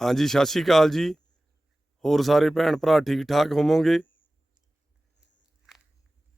ਹਾਂਜੀ, ਸਤਿ ਸ਼੍ਰੀ ਅਕਾਲ ਜੀ। ਹੋਰ ਸਾਰੇ ਭੈਣ ਭਰਾ ਠੀਕ ਠਾਕ ਹੋਵੋਗੇ?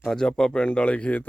ਅੱਜ ਆਪਾਂ ਪਿੰਡ ਵਾਲੇ ਖੇਤ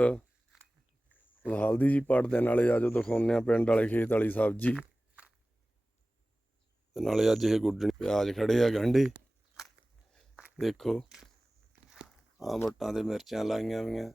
ਹਲਦੀ ਜੀ ਪੜਦੇ ਨਾਲੇ ਆਜੋ ਦਿਖਾਉਂਦੇ ਆ ਪਿੰਡ ਵਾਲੇ ਖੇਤ ਵਾਲੀ ਸਬਜ਼ੀ। ਤੇ ਨਾਲੇ ਅੱਜ ਇਹ ਗੁੱਡਣੀ ਪਿਆਜ਼ ਖੜੇ ਆ ਗੰਢੇ। ਦੇਖੋ ਆ ਵੱਟਾਂ ਤੇ ਮਿਰਚਾਂ ਲਾਈਆਂ ਵੀਆਂ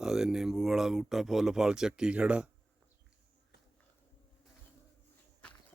ਆ ਨਿੰਬੂ ਵਾਲਾ ਬੂਟਾ ਫੁੱਲ ਫਲ ਚੱਕੀ ਖੜਾ।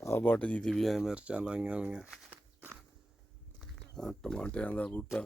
ਆ ਵੱਟ ਜੀ ਦੀ ਵੀ ਐ ਮਿਰਚਾਂ ਲਾਈਆਂ ਹੋਈਆਂ। ਆ ਟਮਾਟਿਆਂ ਦਾ ਬੂਟਾ।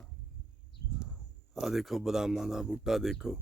ਆ ਦੇਖੋ ਬਦਾਮਾਂ ਦਾ ਬੂਟਾ ਦੇਖੋ।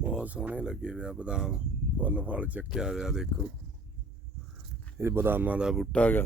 ਬਹੁਤ ਸੋਹਣੇ ਲੱਗੇ ਹੋਇਆ ਬਦਾਮ। ਫੁੱਲ ਫਲ ਚੱਕਿਆ ਹੋਇਆ ਦੇਖੋ। ਇਹ ਬਦਾਮਾਂ ਦਾ ਬੂਟਾ ਹੈਗਾ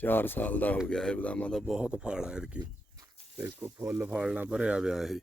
4 ਸਾਲ ਦਾ ਹੋ ਗਿਆ ਇਹ ਬਦਾਮਾਂ ਦਾ। ਬਹੁਤ ਫਲ ਆ ਇਹਦੀ ਦੇਖੋ ਫੁੱਲ ਫਲ ਨਾਲ ਭਰਿਆ ਹੋਇਆ ਇਹ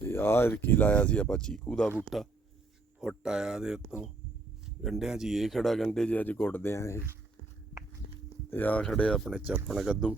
ਤੇ ਆਹ ਇਰਕੀ ਲਾਇਆ ਸੀ ਆਪਾਂ, ਚੀਕੂ ਦਾ ਬੂਟਾ। ਫੁੱਟ ਆਇਆ ਦੇ ਉੱਤੋਂ। ਗੰਡਿਆਂ 'ਚ ਹੀ ਇਹ ਖੜਾ, ਗੰਡੇ 'ਚ ਅੱਜ ਗੁੱਟਦੇ ਆ ਇਹ। ਤੇ ਆ ਖੜੇ ਆਪਣੇ ਚੱਪਣ ਕੱਦੂ।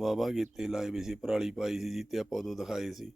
ਬਾਬਾ ਗੀਤੇ ਲਾਏ ਵੀ ਸੀ, ਪਰਾਲੀ ਪਾਈ ਸੀ ਜੀ ਤੇ ਆਪਾਂ ਉਦੋਂ ਦਿਖਾਏ ਸੀ।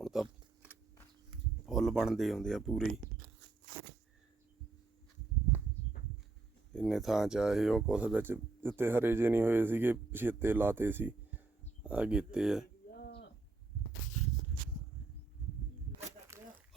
ਹੁਣ ਤਾਂ ਫੁੱਲ ਬਣਦੇ ਆਉਂਦੇ ਆ ਪੂਰੇ ਇੰਨੇ ਥਾਂ ਚ ਆਏ ਉਹ ਕੁਛ ਵਿੱਚ ਜਿੱਤੇ ਹਰੇ ਜੇ ਨਹੀਂ ਹੋਏ ਸੀਗੇ ਪਛੇਤੇ ਲਾਤੇ ਸੀ। ਆ ਗੀਤੇ ਆ।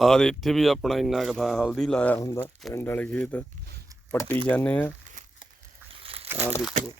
ਆ ਦੇ ਇੱਥੇ ਵੀ ਆਪਣਾ ਇੰਨਾ ਕੁ ਥਾਂ ਹਲਦੀ ਲਾਇਆ ਹੁੰਦਾ, ਪਿੰਡ ਵਾਲੇ ਖੇਤ। ਪੱਟੀ ਜਾਂਦੇ ਆ। ਆ ਦੇਖੋ,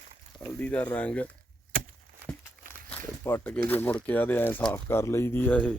ਹਲਦੀ ਦਾ ਰੰਗ। ਪੱਟ ਕੇ ਜੇ ਮੁੜ ਕੇ ਆਦੇ, ਐ ਸਾਫ਼ ਕਰ ਲਈਦੀ ਆ ਇਹ।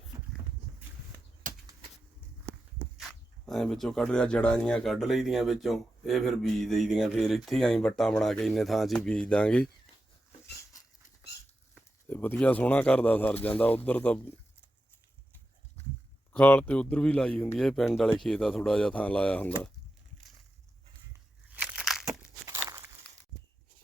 ਐ ਵਿੱਚੋਂ ਕੱਢ ਲਿਆ, ਜੜਾਂ ਜੀਆਂ ਕੱਢ ਲਈਦੀਆਂ ਵਿੱਚੋਂ। ਇਹ ਫਿਰ ਬੀਜ ਦੇਈਦੀਆਂ, ਫਿਰ ਇੱਥੇ ਹੀ ਐਂ ਵੱਟਾਂ ਬਣਾ ਕੇ ਇੰਨੇ ਥਾਂ 'ਚ ਬੀਜ ਦਾਂਗੇ। ਤੇ ਵਧੀਆ ਸੋਹਣਾ ਘਰ ਦਾ ਸਰ ਜਾਂਦਾ, ਉਧਰ ਤਾਂ ਖਾਲ ਤੇ ਉਧਰ ਵੀ ਲਾਈ ਹੁੰਦੀ ਹੈ, ਇਹ ਪਿੰਡ ਵਾਲੇ ਖੇਤ ਆ ਥੋੜਾ ਜਿਹਾ ਥਾਂ ਲਾਇਆ ਹੁੰਦਾ।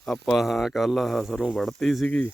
ਆਪਾਂ ਹਾਂ ਕੱਲ ਆਹ ਸਰੋਂ ਵੜਤੀ ਸੀਗੀ।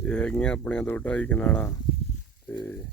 ਇਹ ਹੈਗੀਆਂ ਆਪਣੀਆਂ ਦੋ ਢਾਈ ਕਨਾਲਾਂ ਤੇ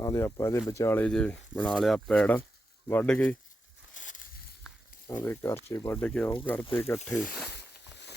ਆਲੇ ਆਪਾਂ ਇਹਦੇ ਵਿਚਾਲੇ ਜੇ ਬਣਾ ਲਿਆ ਪੈੜ, ਵੱਢ ਕੇ। ਉਹਦੇ ਕਰਚੇ ਵੱਢ ਕੇ ਉਹ ਕਰਤੇ ਇਕੱਠੇ।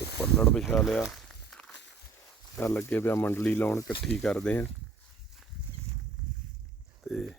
ਤੇ ਪੱਲੜ ਵਿਛਾ ਲਿਆ। ਤਾਂ ਲੱਗੇ ਪਿਆ ਮੰਡਲੀ ਲਾਉਣ, ਇਕੱਠੀ ਕਰਦੇ ਆ ਤੇ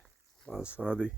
ਬਸ ਆਹ ਦੀ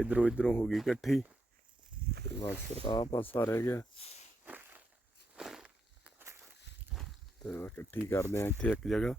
ਇਧਰੋਂ ਇਧਰੋਂ ਹੋ ਗਈ ਇਕੱਠੀ। ਬਸ ਆਹ ਪਾਸਾ ਰਹਿ ਗਿਆ। ਤੇ ਇਕੱਠੀ ਕਰਦੇ ਆ ਇੱਥੇ ਇੱਕ ਜਗ੍ਹਾ।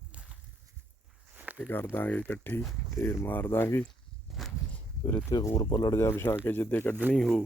ਤੇ ਕਰ ਦਾਂਗੇ ਇਕੱਠੀ ਢੇਰ ਮਾਰ ਦਾਂਗੇ। ਫਿਰ ਇੱਥੇ ਹੋਰ ਪੱਲੜ ਜਾ ਵਿਛਾ ਕੇ ਜਿੱਦੇ ਕੱਢਣੀ ਹੋ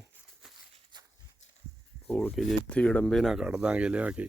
ਖੋਲ ਕੇ ਜੇ ਇੱਥੇ ਹੀ ਡੰਬੇ ਨਾ ਕੱਢ ਦਾਂਗੇ ਲਿਆ ਕੇ।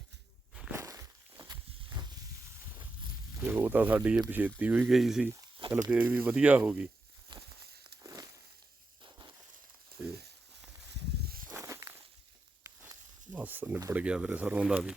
ਤੇ ਉਹ ਤਾਂ ਸਾਡੀ ਇਹ ਪਛੇਤੀ ਹੋਈ ਗਈ ਸੀ। ਚਲ ਫੇਰ ਵੀ ਵਧੀਆ ਹੋ ਗਈ। ਤੇ ਬਸ ਨਿਬੜ ਗਿਆ ਵੀਰੇ ਸਰੋਂ ਦਾ ਵੀ।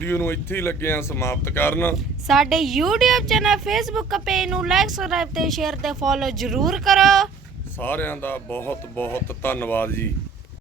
ਵੀਡੀਓ ਨੂੰ ਇੱਥੇ ਹੀ ਲੱਗੇ ਆ ਸਮਾਪਤ ਕਰਨ। ਸਾਡੇ YouTube ਚੈਨਲ Facebook ਪੇਜ ਨੂੰ ਲਾਈਕ ਸਬਸਕ੍ਰਾਈਬ ਤੇ ਸ਼ੇਅਰ ਤੇ ਫੋਲੋ ਜ਼ਰੂਰ ਕਰੋ। ਸਾਰਿਆਂ ਦਾ ਬਹੁਤ ਬਹੁਤ ਧੰਨਵਾਦ ਜੀ।